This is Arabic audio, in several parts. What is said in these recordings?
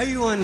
Ayun.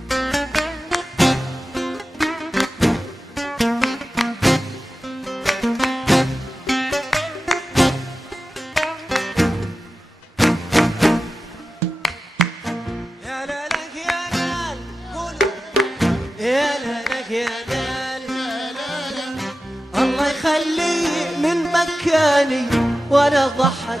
خليه من مكاني وأنا ضحك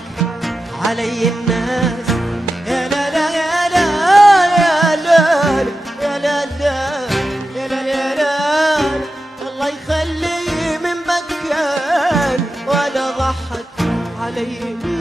علي الناس. يا لا لا يا لا يا لا يا لا لا يا لا يا لا. الله يخليه من مكاني وأنا ضحك علي الناس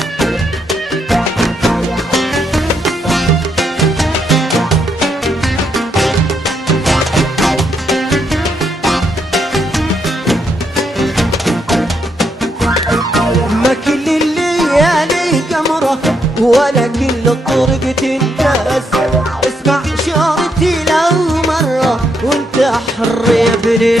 سنين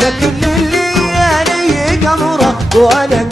لكن اللي يعني قمره وأنا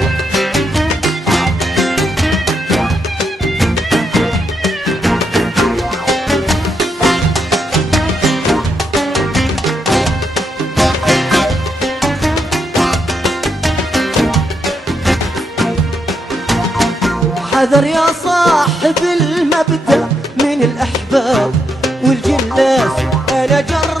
نجر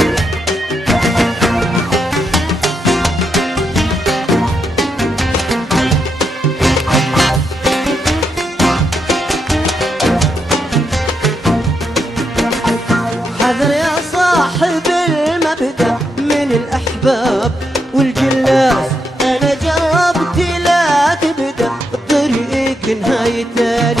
الباب والجلاس. أنا جربت لا تبدا الطريق نهايته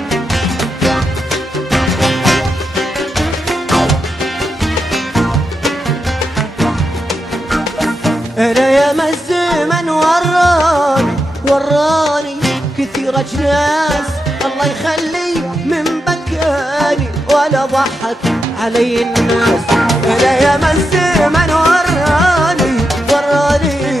ريم الزمن وراني وراني كثير أجناس. الله يخلي من بكاني ولا ضحك علي الناس. ريم الزمن وراني وراني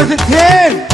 我的天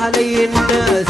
علي الناس.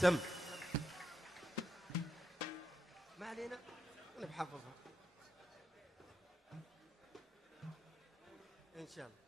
سم. ما علينا. نحفظها إن شاء الله.